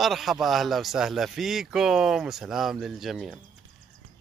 مرحبا أهلا وسهلا فيكم وسلام للجميع.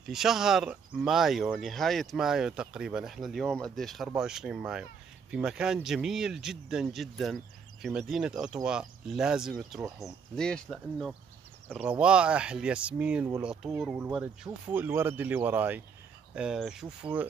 في شهر مايو نهاية مايو تقريبا إحنا اليوم قديش؟ 24 مايو. في مكان جميل جدا جدا في مدينة أوتوا لازم تروحوا ليش؟ لأنه الروائح الياسمين والعطور والورد شوفوا الورد اللي وراي. آه، شوفوا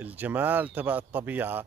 الجمال تبع الطبيعة.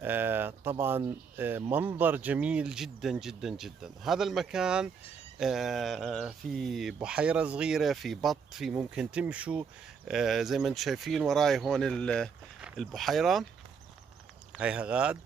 آه، طبعا آه، منظر جميل جدا جدا جدا. هذا المكان في بحيرة صغيرة في بط في ممكن تمشوا زي ما أنتم شايفين وراي هون البحيرة. هاي هغاد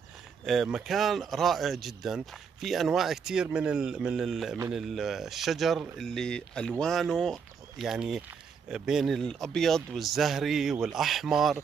مكان رائع جدا. في أنواع كثير من ال من ال من الشجر اللي ألوانه يعني بين الأبيض والزهري والأحمر.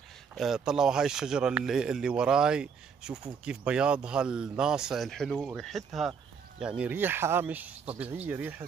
طلعوا هاي الشجرة اللي اللي وراي. شوفوا كيف بياضها الناصع الحلو وريحتها يعني ريحة مش طبيعية ريحة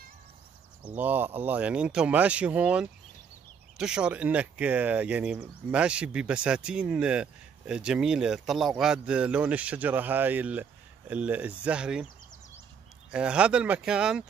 الله الله. يعني أنت ماشي هون تشعر إنك يعني ماشي ببساتين جميلة. طلعوا غاد لون الشجرة هاي الزهري. هذا المكان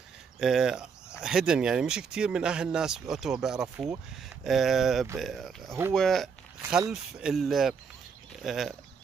هيدن يعني مش كثير من أهل الناس باوتوا بيعرفوه. هو خلف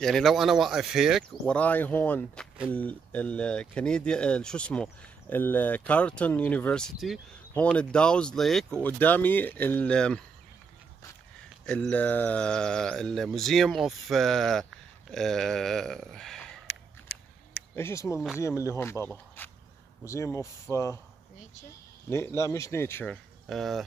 يعني لو أنا واقف هيك وراي هون الكنديا شو اسمه ال Carleton University هون ال Dow's Lake وقدامي ال ال museum of إيش اسمه ال museum اللي هون بابا؟ museum of لا مش nature آه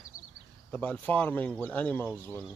تبع ال farming وال animals وال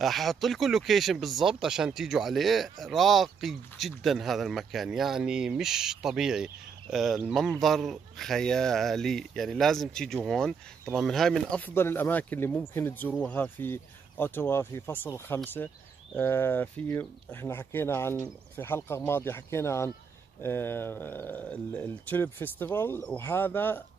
ححط لكم ال location بالضبط عشان تيجوا عليه. راقي جدا هذا المكان يعني مش طبيعي. آه، المنظر خيالي يعني لازم تيجوا هون. طبعا من هاي من أفضل الأماكن اللي ممكن تزوروها في اوتوا في فصل خمسة آه، في إحنا حكينا عن في حلقة ماضية حكينا عن آه، ال tulip festival. وهذا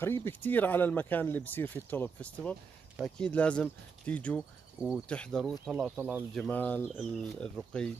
قريب كتير على المكان اللي بصير فيه ال tulip festival. فأكيد لازم تيجوا. وتحضروا طلعوا طلعوا الجمال الرقي.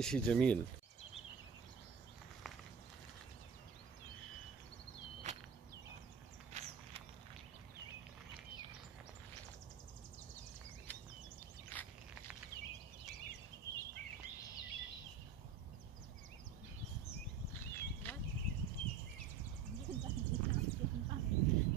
إشي جميل.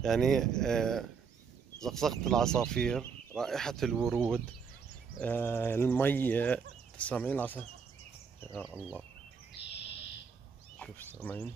يعني آه، زقزقة العصافير. رائحة الورود آه، المية سامعين العصافير يا الله. شوف سامعين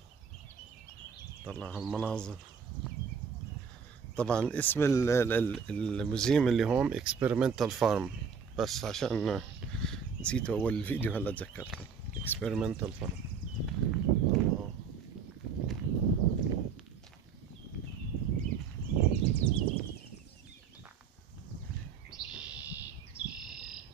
طلع هالمناظر. طبعا اسم ال museum اللي هون experimental farm بس عشان نسيته أول الفيديو هلا تذكرته. experimental farm